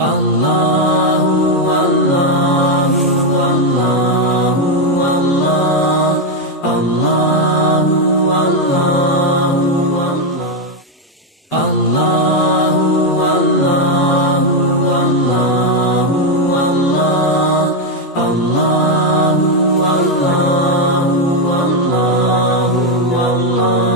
Allah.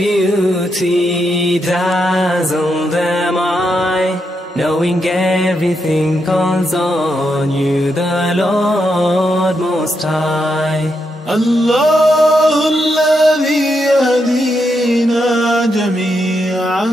beauty, dazzled am I, knowing everything calls on you, the Lord Most High. الله الذي يهدينا جميعا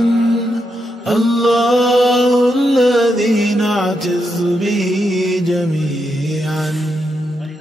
الله الذي نعتز به جميعا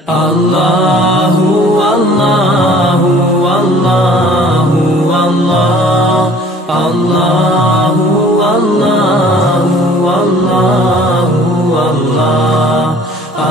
الله الله الله والله والله والله والله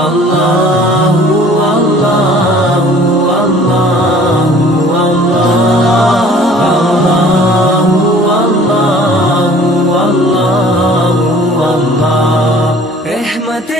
الله والله والله والله الله والله والله رحمت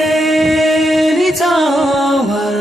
بھر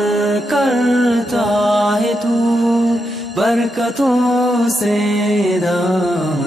کرتا ہے تو برکتوں سے دان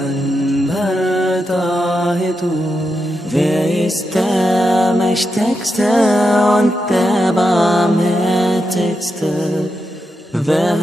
İst der Mächtigste und der Barmherzigste? Wer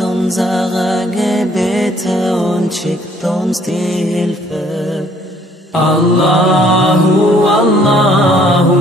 unsere Gebete und schickt uns die Hilfe? Allahu Allahu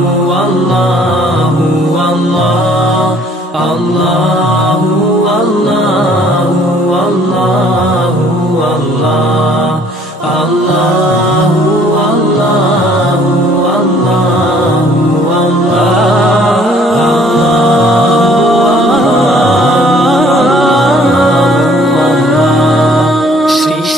Allahu Allah Allahu Allahu Allahu Allah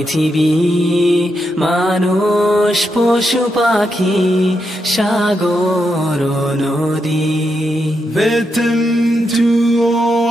পৃথিবী মানুষ পশু পাখি সাগর নদী বেতন তু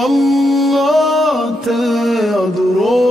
আল্লাহ তাদুরুম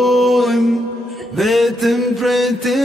বেতন প্রেতে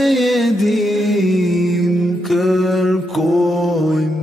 দিন কর কোইম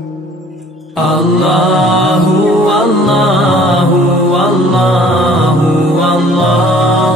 আল্লাহু আল্লাহু আল্লাহু আল্লাহ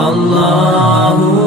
আল্লাহু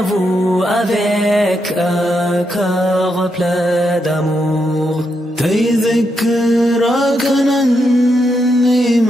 à vous avec un cœur plein d'amour. تذكرك أنني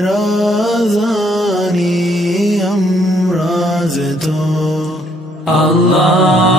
رازاني Allahu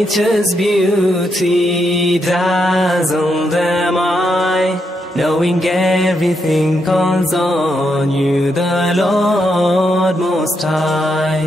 nature's beauty, dazzled am I, knowing everything calls on you, the Lord Most High.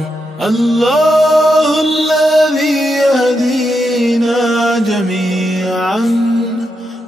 الله الذي يهدينا جميعا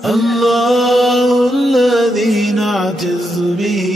الله الذي نعتز به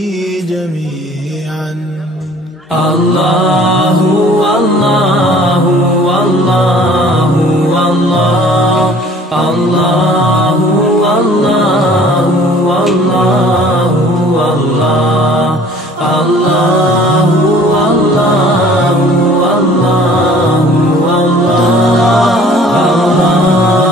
جميعا الله الله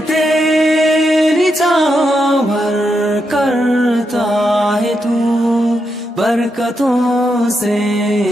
तेरी भर करता है तू बरकतों से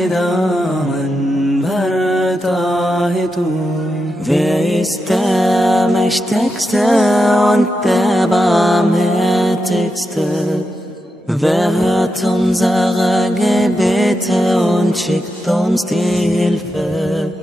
दाम بطاعته Wer ist der Mächtigste und der Barmherzigste? Wer hört unsere Gebete und schickt uns die Hilfe?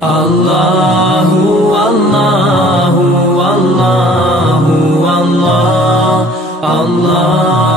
Allahu, Allahu, Allahu, Allah, Allah.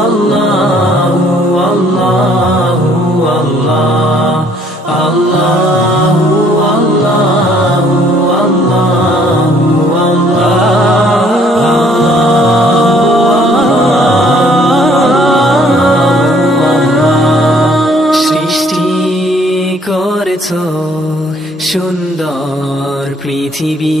করেছ সুন্দর পৃথিবী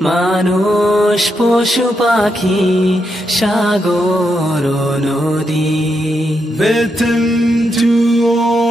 মানুষ পশু পাখি সাগর নদী। Beten to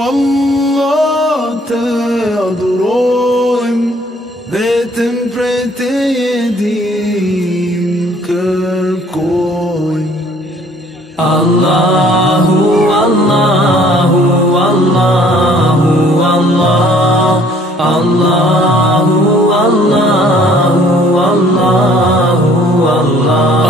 Allahu Allahu Allahu Allahu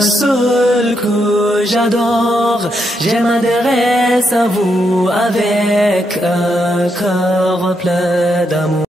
seul que j'adore, je m'adresse à vous.